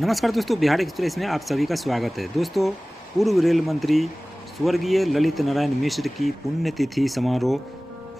नमस्कार दोस्तों, बिहार एक्सप्रेस में आप सभी का स्वागत है। दोस्तों, पूर्व रेल मंत्री स्वर्गीय ललित नारायण मिश्र की पुण्यतिथि समारोह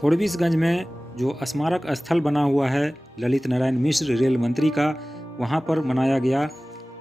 फोड़बीसगंज में, जो स्मारक स्थल बना हुआ है, ललित नारायण मिश्र रेल मंत्री का, वहाँ पर मनाया गया।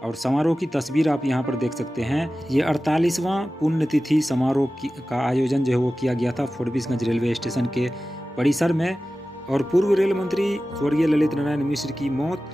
और समारोह की तस्वीर आप यहाँ पर देख सकते हैं। ये अड़तालीसवां पुण्यतिथि समारोह की- आयोजन जो है वो किया गया था फोड़बीसगंज रेलवे स्टेशन के परिसर में। और पूर्व रेल मंत्री स्वर्गीय ललित नारायण मिश्र की मौत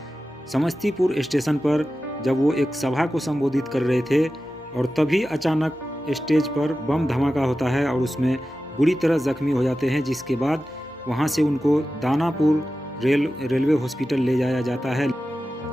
समस्तीपुर स्टेशन पर जब वो एक सभा को संबोधित कर रहे थे और तभी अचानक स्टेज पर बम धमाका होता है और उसमें बुरी तरह जख्मी हो जाते हैं, जिसके बाद वहाँ से उनको दानापुर रेल, रेलवे हॉस्पिटल ले जाया जाता है।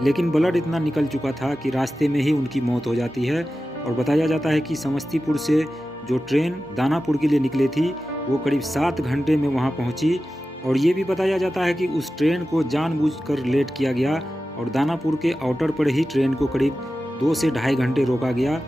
लेकिन ब्लड इतना निकल चुका था कि रास्ते में ही उनकी मौत हो जाती है और बताया जाता है कि समस्तीपुर से जो ट्रेन दानापुर के लिए निकली थी, वो करीब सात घंटे में वहाँ पहुँची। और ये भी बताया जाता है कि उस ट्रेन को जानबूझकर लेट किया गया और दानापुर के आउटर पर ही ट्रेन को करीब दो से ढाई घंटे रोका गया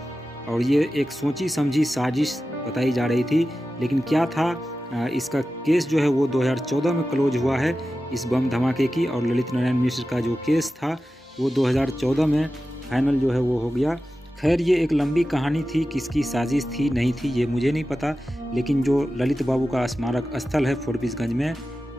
और ये एक सोची समझी साजिश बताई जा रही थी। लेकिन क्या था इसका केस जो है वो 2014 में क्लोज हुआ है इस बम धमाके की और ललित नारायण मिश्र का जो केस था वो 2014 में फाइनल जो है वो हो गया। खैर, ये एक लंबी कहानी थी, किसकी साजिश थी, नहीं थी, ये मुझे नहीं पता। लेकिन जो ललित बाबू का स्मारक स्थल है फोरबिसगंज में,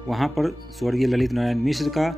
वहाँ पर स्वर्गीय ललित नारायण मिश्र का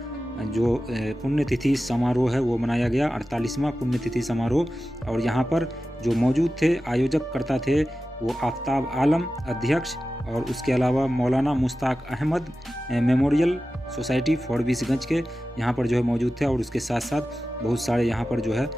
जो पुण्यतिथि समारोह है, वो मनाया गया, अड़तालीसवां पुण्यतिथि समारोह। और यहाँ पर जो मौजूद थे आयोजक करता थे, वो आफ्ताब आलम अध्यक्ष और उसके अलावा मौलाना मुश्ताक अहमद मेमोरियल सोसाइटी फोड़बीसगंज के यहाँ पर जो है मौजूद थे। और उसके साथ साथ बहुत सारे यहाँ पर जो है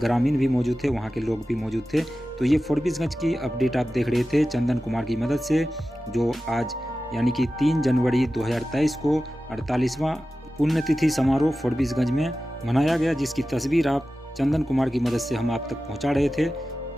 ग्रामीण भी मौजूद थे, वहाँ के लोग भी मौजूद थे। तो ये फोड़बीसगंज की अपडेट आप देख रहे थे, चंदन कुमार की मदद से, जो आज, यानी कि 3 जनवरी 2023 को 48वां पुण्यतिथि समारोह फोरबीसगंज में मनाया गया, जिसकी तस्वीर आप चंदन कुमार की मदद से हम आप तक पहुँचा रहे थे।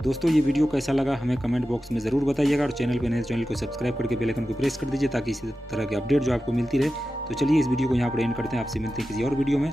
दोस्तों, ये वीडियो कैसा लगा हमें कमेंट बॉक्स में ज़रूर बताइएगा और चैनल पर नए चैनल को सब्सक्राइब करके बेल आइकन को प्रेस कर दीजिए ताकि इसी तरह की अपडेट जो आपको मिलती रहे। तो चलिए इस वीडियो को यहाँ पर एंड करते हैं। आपसे मिलते हैं किसी और वीडियो में।